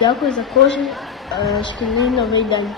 Дякую за кожен е, шкільний новий день.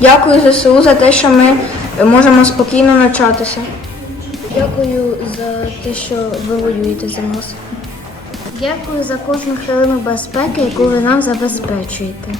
Дякую ЗСУ за те, що ми можемо спокійно навчатися. Дякую за те, що ви воюєте за нас. Дякую за кожну хвилину безпеки, яку ви нам забезпечуєте.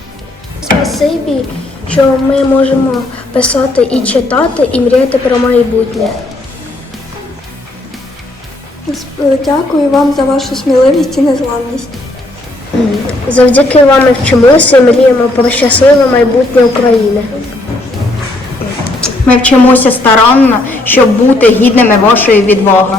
Спасибі, що ми можемо писати і читати, і мріяти про майбутнє. Дякую вам за вашу сміливість і незламність. Завдяки вам ми вчимося і мріємо про щасливе майбутнє України. Ми вчимося старанно, щоб бути гідними вашої відваги.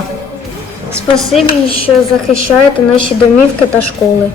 Спасибі, що захищаєте наші домівки та школи.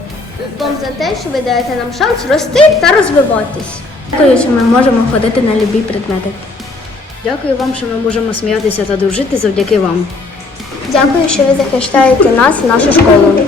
Вам за те, що ви даєте нам шанс рости та розвиватись. Дякую, що ми можемо ходити на любі предмети. Дякую вам, що ми можемо сміятися та дружити завдяки вам. Дякую, що ви захищаєте нас, нашу школу.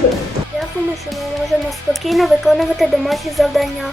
Дякуємо, що ми можемо спокійно виконувати домашні завдання.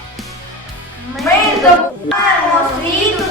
Ми здобуваємо світу,